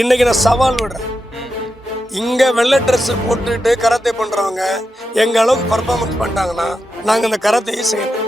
இன்னைக்கு நான் சவால் விடுறேன். இங்க வெள்ளை ட்ரெஸ் போட்டுட்டு கராத்தே பண்றவங்க எங்க அளவுக்கு பர்ஃபார்மன்ஸ் பண்ணிட்டாங்கன்னா நாங்க இந்த கராத்தையே செய்யணும்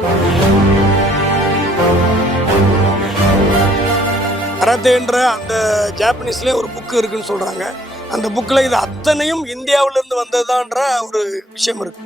கராத்தேன்ற அந்த ஜாப்பனீஸ்லயே ஒரு புக் இருக்குன்னு சொல்றாங்க. அந்த புக்கில் இது அத்தனையும் இந்தியாவிலேருந்து வந்ததுதான்ற ஒரு விஷயம் இருக்கு.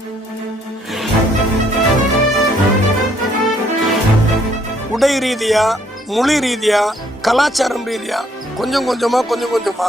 உடை ரீதியாக மொழி ரீதியாக கலாச்சாரம் ரீதியாக கொஞ்சம் கொஞ்சமா கொஞ்சம் கொஞ்சமா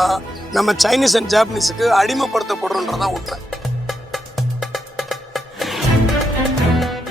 நம்ம சைனீஸ் அண்ட் ஜாப்பனீஸுக்கு அடிமைப்படுத்தப்படுறோன்றதான் உண்மை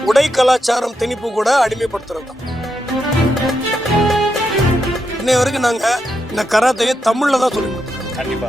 உடை கலாச்சாரம் திணிப்பு கூட அடிமைப்படுத்துறது தான். இன்னை வரைக்கும் நாங்க இந்த கராத்தையை தமிழ்ல தான் சொல்லி கொடுத்துருக்கோம் கண்டிப்பா.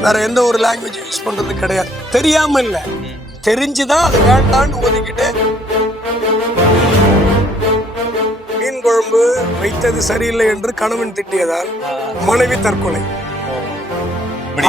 வேற எந்த ஒரு லாங்குவேஜ் யூஸ் பண்றது கிடையாது. தெரியாம இல்ல. தெரிஞ்சுதான் அது வேண்டான்னு ஒதுக்கிட்டு குழம்பு வைத்தது சரியில்லை என்று கணவன் திட்டியதால் மனைவி தற்கொலை.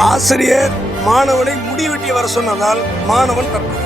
ஆசிரியர் மாணவனை முடி வெட்டி வர சொன்னதால் மாணவன் தற்கொலை.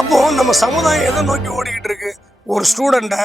அப்போ நம்ம சமுதாயம் எதை நோக்கி ஓடிக்கிட்டு இருக்கு? ஒரு ஸ்டூடெண்ட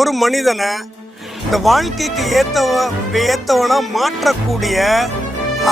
ஒரு மனிதனை இந்த வாழ்க்கைக்கு ஏத்தவ ஏத்தவனா மாற்றக்கூடிய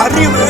அறிவு.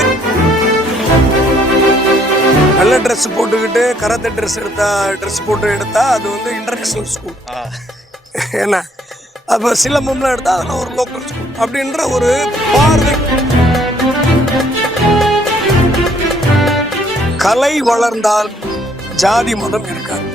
நல்ல ட்ரெஸ் போட்டுக்கிட்டு கராத்தே ட்ரெஸ் எடுத்தா ட்ரெஸ் போட்டு எடுத்தா அது வந்து இன்டர்நேஷனல் ஸ்கூல் என்ன அப்போ சிலம்பம்லாம் எடுத்தா அதெல்லாம் ஒரு லோக்கல் ஸ்கூல் அப்படின்ற ஒரு பார்வை. கலை வளர்ந்தால் ஜாதி மதம் இருக்காது.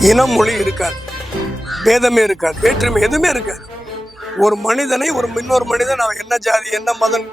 இனம் மொழி இருக்காது. பேதமே இருக்காது. வேற்றுமை எதுவுமே இருக்காது. ஒரு மனிதனை ஒரு இன்னொரு மனிதன் அவன் என்ன ஜாதி என்ன மதம்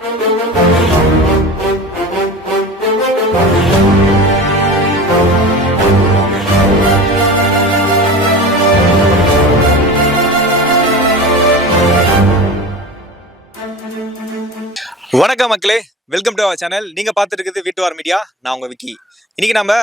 வணக்கம் மக்களே. வெல்கம் டு அவர் சேனல் நீங்க பார்த்துட்டு இருக்குது வீட்டுவார் மீடியா. நான் உங்க விக்கி. இன்னைக்கு நம்ம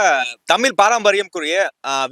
தமிழ் பாரம்பரியம் கூறிய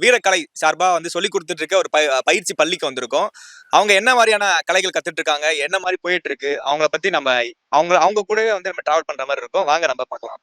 வீரக்கலை சார்பா வந்து சொல்லி கொடுத்துட்டு இருக்க ஒரு ப பயிற்சி பள்ளிக்கு வந்திருக்கோம். அவங்க என்ன மாதிரியான கலைகள் கத்துட்டு இருக்காங்க என்ன மாதிரி போயிட்டு இருக்கு அவங்கள பத்தி நம்ம அவங்க அவங்க கூடவே வந்து நம்ம டிராவல் பண்ற மாதிரி இருக்கும். வாங்க நம்ம பார்க்கலாம்.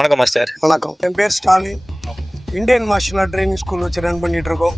வணக்கம் மாஸ்டர். வணக்கம். என் பேர் Stalin. Indian martial art training school வச்சு ரன் பண்ணிட்டு இருக்கோம்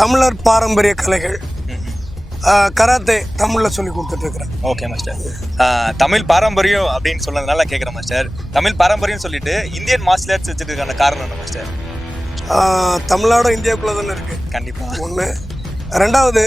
தமிழர் பாரம்பரிய கலைகள். கராத்தே தமிழில் சொல்லி கொடுத்துட்டு இருக்கிறேன் ஓகே மாஸ்டர். தமிழ் பாரம்பரியம் அப்படின்னு சொன்னதுனால கேட்குறேன் மாஸ்டர். தமிழ் பாரம்பரியம் சொல்லிட்டு இந்தியன் மார்ஷல் ஆர்ட்ஸ் வச்சிருக்கான காரணம் என்ன மாஸ்டர்? தமிழ்நாடும் இந்தியாவுக்குள்ளே தானே இருக்குது கண்டிப்பா. ஒன்று ரெண்டாவது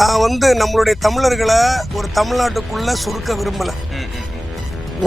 நான் வந்து நம்மளுடைய தமிழர்களை ஒரு தமிழ்நாட்டுக்குள்ளே சுருக்க விரும்பலை.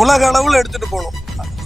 உலக அளவில் எடுத்துகிட்டு போகணும்.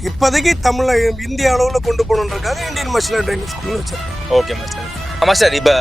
இப்போதைக்கு தமிழை இந்திய அளவில் கொண்டு போகணுன்றக்காக இந்தியன் ஆர்ட் ட்ரைனிங் ஸ்கூல்னு வச்சிருக்கேன் ஓகே மாஸ்டர் ஆமா சார் இப்போ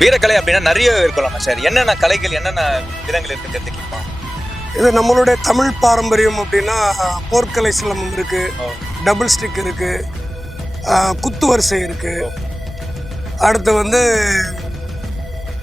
வீரக்கலை அப்படின்னா நிறைய இருக்கலாம் மாஸ்டர் என்னென்ன கலைகள் என்னென்ன விதங்கள் இருக்கு தெரிஞ்சுக்கலாம்? இது நம்மளுடைய தமிழ் பாரம்பரியம் அப்படின்னா போர்க்கலை சிலம்பம் இருக்குது டபுள் ஸ்டிக் இருக்குது குத்து வரிசை இருக்குது அடுத்து வந்து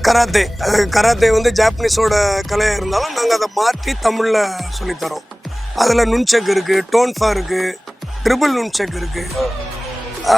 கராத்தே. கராத்தே வந்து ஜாப்பனீஸோட கலையாக இருந்தாலும் நாங்கள் அதை மாற்றி தமிழில் சொல்லித்தரோம் அதில் நுண்செக் இருக்குது டோன்ஃபா இருக்குது ட்ரிபிள் நுண்செக் இருக்குது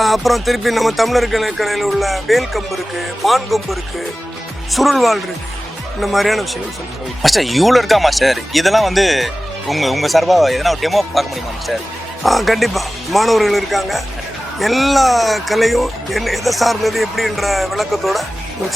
அப்புறம் திருப்பி நம்ம தமிழர் கலை கலையில் உள்ள வேல் கம்பு இருக்குது மான் கொம்பு இருக்குது சுருள்வாள் இருக்குது இந்த மாதிரியான விஷயங்கள் சொல்லித்தரோம் மாஸ்டர் இவ்வளோ இருக்கா மாஸ்டர் இதெல்லாம் வந்து உங்க உங்க சார்பா எதனா ஒரு டெமோ பார்க்க முடியுமா மாஸ்டர் ஆ கண்டிப்பாக மாணவர்கள் இருக்காங்க. எல்லா கலையும் என்ன எதை சார்ந்தது எப்படின்ற விளக்கத்தோட நம்ம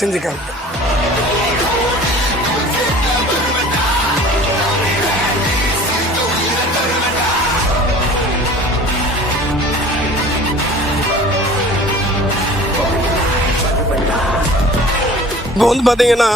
இப்போ வந்து பார்த்தீங்கன்னா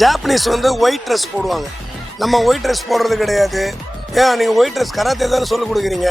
ஜாப்பனீஸ் வந்து ஒயிட் ட்ரெஸ் போடுவாங்க. நம்ம ஒயிட் ட்ரெஸ் போடுறது கிடையாது. ஏன் நீங்கள் ஒயிட் ட்ரெஸ் கராத்தே தானே சொல்லிக் கொடுக்குறீங்க?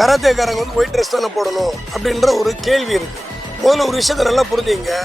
கராத்தேக்காரங்க வந்து ஒயிட் ட்ரெஸ் தானே போடணும் அப்படின்ற ஒரு கேள்வி இருக்குது முதல்ல ஒரு விஷயத்தை நல்லா புரிஞ்சுங்க.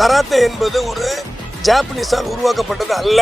கராத்தே என்பது ஒரு ஜாப்பனீஸால் உருவாக்கப்பட்டது அல்ல.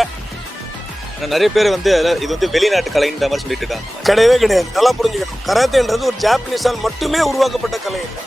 நிறைய பேர் வந்து இது வந்து வெளிநாட்டு கலைன்ற மாதிரி சொல்லிட்டு இருக்காங்க. கிடையவே கிடையாது. நல்லா புரிஞ்சுக்கணும். கராத்தேன்றது ஒரு ஜாப்பனீஸால் மட்டுமே உருவாக்கப்பட்ட கலை இல்லை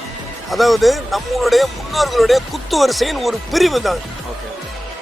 அதாவது நம்மளுடைய முன்னோர்களுடைய குத்து வரிசையின் ஒரு பிரிவு தான்.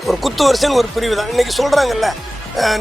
ஒரு குத்து வரிசைன்னு ஒரு பிரிவு தான். இன்னைக்கு சொல்கிறாங்கல்ல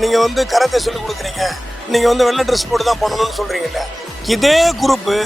நீங்கள் வந்து கராத்தே சொல்லி கொடுக்குறீங்க. நீங்கள் வந்து வெள்ளை ட்ரெஸ் போட்டு தான் பண்ணணும்னு சொல்கிறீங்கல்ல இதே குரூப்பு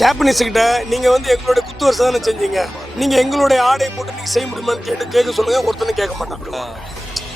ஜாப்பனீஸ்கிட்ட நீங்கள் வந்து எங்களுடைய குத்து வரிசை தானே செஞ்சீங்க. நீங்கள் எங்களுடைய ஆடை போட்டு நீங்கள் செய்ய முடியுமான்னு கேட்டு கேட்க சொல்லுங்கள் ஒருத்தனை கேட்க மாட்டாங்க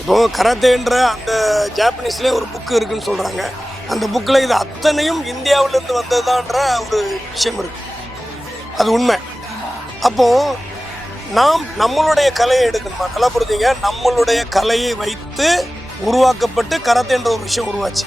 இப்போ கராத்தேன்ற அந்த ஜாப்பனீஸ்லேயே ஒரு புக்கு இருக்குன்னு சொல்கிறாங்க அந்த புக்கில் இது அத்தனையும் இந்தியாவிலேருந்து வந்ததுதான்ற ஒரு விஷயம் இருக்கு. அது உண்மை. அப்போது நாம் நம்மளுடைய கலையை எடுக்கணுமா? நல்லா புரிஞ்சுங்க. நம்மளுடைய கலையை வைத்து உருவாக்கப்பட்டு கராத்தேன்ற ஒரு விஷயம் உருவாச்சு.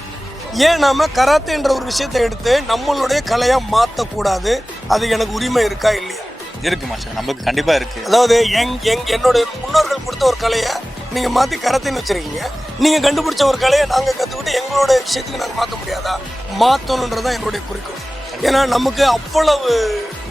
ஏன் நாம கராத்தேன்ற ஒரு விஷயத்தை எடுத்து நம்மளுடைய கலையாக மாற்றக்கூடாது அது எனக்கு உரிமை இருக்கா இல்லையா? இருக்கு மாஸ்டர். நமக்கு கண்டிப்பா இருக்கு. அதாவது எங் எங் என்னுடைய முன்னோர்கள் கொடுத்த ஒரு கலையை நீங்கள் மாற்றி கரத்தைன்னு வச்சுருக்கீங்க. நீங்கள் கண்டுபிடிச்ச ஒரு கலையை நாங்கள் கற்றுக்கிட்டு எங்களுடைய விஷயத்துக்கு நாங்கள் மாற்ற முடியாதா? மாற்றணுன்றது தான் என்னுடைய குறிக்கோள். ஏன்னா நமக்கு அவ்வளவு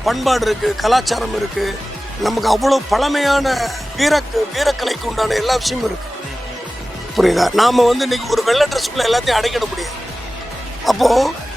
பண்பாடு இருக்குது கலாச்சாரம் இருக்குது நமக்கு அவ்வளோ பழமையான வீர வீரக்கலைக்கு உண்டான எல்லா விஷயமும் இருக்குது புரியுதா? நாம் வந்து இன்னைக்கு ஒரு வெள்ளை ட்ரெஸ்ஸுக்குள்ளே எல்லாத்தையும் அடைக்கிட முடியாது. அப்போது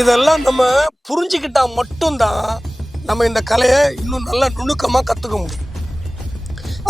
இதெல்லாம் நம்ம புரிஞ்சுக்கிட்டா மட்டும்தான் நம்ம இந்த கலையை இன்னும் நல்லா நுணுக்கமாக கற்றுக்க முடியும்.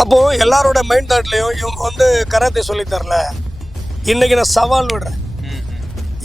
அப்போது எல்லாரோட மைண்ட் தாட்லேயும் இவங்க வந்து கராத்தே சொல்லித் தரல. இன்னைக்கு நான் சவால் விடுறேன்.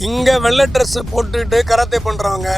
இங்கே வெள்ளை ட்ரெஸ் போட்டுட்டு கராத்தே பண்ணுறவங்க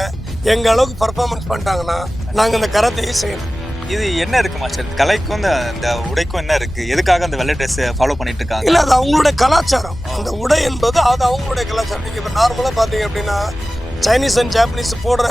எங்கள் அளவுக்கு பர்ஃபார்மன்ஸ் பண்ணிட்டாங்கன்னா நாங்கள் இந்த கராத்தையும் செய்யணும். இது என்ன இருக்கு மாஸ்டர்? கலைக்கும் இந்த இந்த உடைக்கும் என்ன இருக்கு? எதுக்காக அந்த வெள்ளை ட்ரெஸ் ஃபாலோ பண்ணிட்டு இருக்காங்க? இல்லை அது அவங்களுடைய கலாச்சாரம். அந்த உடை என்பது அது அவங்களுடைய கலாச்சாரம். நீங்கள் இப்போ நார்மலாக பார்த்தீங்க அப்படின்னா சைனீஸ் அண்ட் ஜாப்பனீஸ் போடுற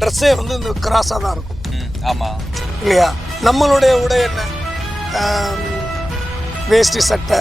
ட்ரெஸ்ஸே வந்து இந்த கிராஸாக தான் இருக்கும். ம், ஆமா. இல்லையா? நம்மளுடைய உடை என்ன? வேஷ்டி சட்டை.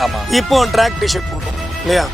ஆமா. இப்போ ட்ராக் டிஷர்ட் போடுறோம். இல்லையா?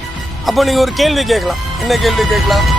அப்போ நீங்கள் ஒரு கேள்வி கேட்கலாம். என்ன கேள்வி கேட்கலாம்?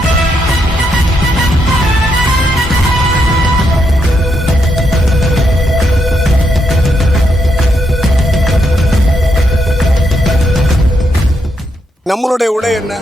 நம்மளுடைய உடை என்ன?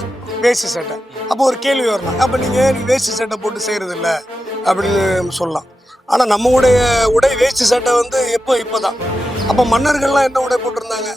வேஷ்டி சட்டை. அப்போ ஒரு கேள்வி வரலாம் அப்போ நீங்கள் நீ வேஷ்டி சட்டை போட்டு செய்கிறது இல்லை அப்படின்னு சொல்லலாம். ஆனால் நம்மளுடைய உடை வேஷ்டி சட்டை வந்து எப்போ இப்போ தான் அப்போ மன்னர்கள்லாம் என்ன உடை போட்டிருந்தாங்க?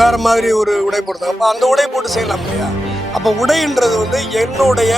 வேற மாதிரி ஒரு உடை போட்டிருந்தாங்க. அப்போ அந்த உடை போட்டு செய்யலாம் இல்லையா? அப்போ உடைன்றது வந்து என்னுடைய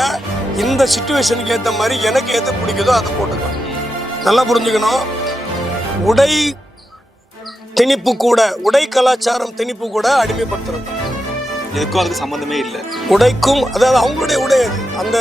இந்த சுச்சுவேஷனுக்கு ஏற்ற மாதிரி எனக்கு எது பிடிக்குதோ அதை போட்டுக்கலாம். நல்லா புரிஞ்சுக்கணும். உடை திணிப்பு கூட உடை கலாச்சாரம் திணிப்பு கூட அடிமைப்படுத்துறது. இதுக்கும் அதுக்கு சம்மந்தமே இல்லை. உடைக்கும் அதாவது அவங்களுடைய உடை அந்த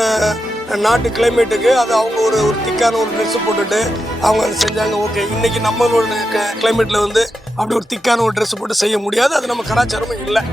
நாட்டு கிளைமேட்டுக்கு அது அவங்க ஒரு ஒரு திக்கான ஒரு ட்ரெஸ் போட்டுட்டு அவங்க அதை செஞ்சாங்க ஓகே இன்னைக்கு நம்மளோட கிளைமேட்டில் வந்து அப்படி ஒரு திக்கான ஒரு ட்ரெஸ் போட்டு செய்ய முடியாது. அது நம்ம கலாச்சாரமும் இல்லை.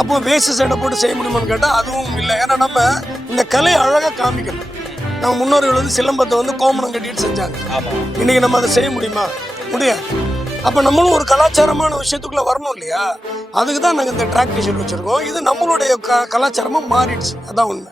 அப்போ வேஸ்ட் சட்டை போட்டு செய்ய முடியுமான்னு கேட்டால் அதுவும் இல்லை. ஏன்னா நம்ம இந்த கலையை அழகாக காமிக்கணும். நம்ம முன்னோர்கள் வந்து சிலம்பத்தை வந்து கோமணம் கட்டிட்டு செஞ்சாங்க. இன்னைக்கு நம்ம அதை செய்ய முடியுமா? முடியாது. அப்போ நம்மளும் ஒரு கலாச்சாரமான விஷயத்துக்குள்ளே வரணும் இல்லையா? அதுக்கு தான் நாங்கள் இந்த ட்ராக் டிஷர்ட் வச்சுருக்கோம். இது நம்மளுடைய க கலாச்சாரமாக மாறிடுச்சு. அதான் உண்மை.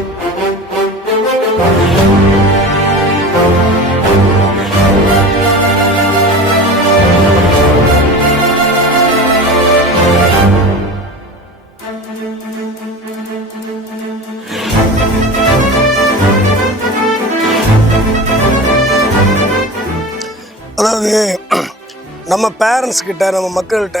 நம்ம பேரண்ட்ஸ் கிட்ட நம்ம மக்கள்கிட்ட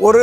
ஒரு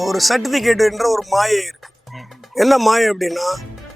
ஒரு சர்டிஃபிகேட்டுன்ற ஒரு மாயை இருக்கு. என்ன மாயை அப்படின்னா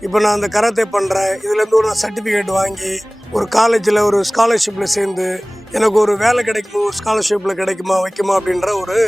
இப்போ நான் அந்த கராத்தே பண்ணுறேன் இதுலேருந்து ஒரு நான் சர்டிஃபிகேட் வாங்கி ஒரு காலேஜில் ஒரு ஸ்காலர்ஷிப்பில் சேர்ந்து எனக்கு ஒரு வேலை கிடைக்குமா ஒரு ஸ்காலர்ஷிப்பில் கிடைக்குமா வைக்குமா அப்படின்ற ஒரு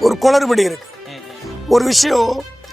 ஒரு குளறுபடி இருக்குது ஒரு விஷயம்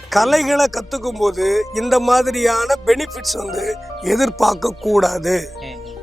கலைகளை கற்றுக்கும் போது இந்த மாதிரியான பெனிஃபிட்ஸ் வந்து எதிர்பார்க்க கூடாது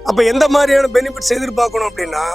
அப்போ எந்த மாதிரியான பெனிஃபிட்ஸ் எதிர்பார்க்கணும் அப்படின்னா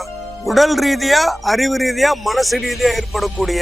உடல் ரீதியாக அறிவு ரீதியாக மனசு ரீதியாக ஏற்படக்கூடிய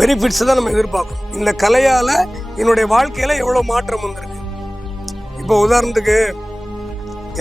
பெனிஃபிட்ஸ் தான் நம்ம எதிர்பார்க்கணும். இந்த கலையால் என்னுடைய வாழ்க்கையில் எவ்வளோ மாற்றம் வந்திருக்கு? இப்போ உதாரணத்துக்கு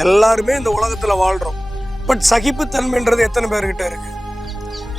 எல்லாருமே இந்த உலகத்தில் வாழ்கிறோம் பட் சகிப்புத்தன்மைன்றது எத்தனை பேர்கிட்ட இருக்கு?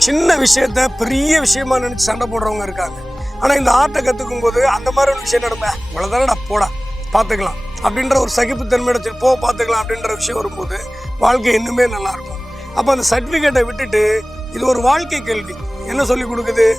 சின்ன விஷயத்த பெரிய விஷயமா நினச்சி சண்டை போடுறவங்க இருக்காங்க. ஆனால் இந்த ஆர்ட்டை கற்றுக்கும் போது அந்த மாதிரி ஒரு விஷயம் நடந்த இவ்வளோதானடா போடா பார்த்துக்கலாம் அப்படின்ற ஒரு சகிப்புத்தன்மையோட போ பார்த்துக்கலாம் அப்படின்ற விஷயம் வரும்போது வாழ்க்கை இன்னுமே நல்லாயிருக்கும் அப்போ அந்த சர்டிஃபிகேட்டை விட்டுட்டு இது ஒரு வாழ்க்கை கேள்வி. என்ன சொல்லி கொடுக்குது?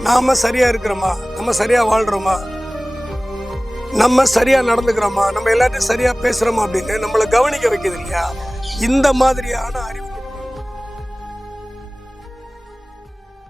நாம சரியா இருக்கிறோமா? நம்ம சரியா வாழ்றோமா? நம்ம சரியா நடந்துக்கிறோமா? நம்ம எல்லாத்தையும் சரியா பேசுறோமா அப்படின்னு நம்மளை கவனிக்க வைக்கிது இல்லையா? இந்த மாதிரியான அறிவு.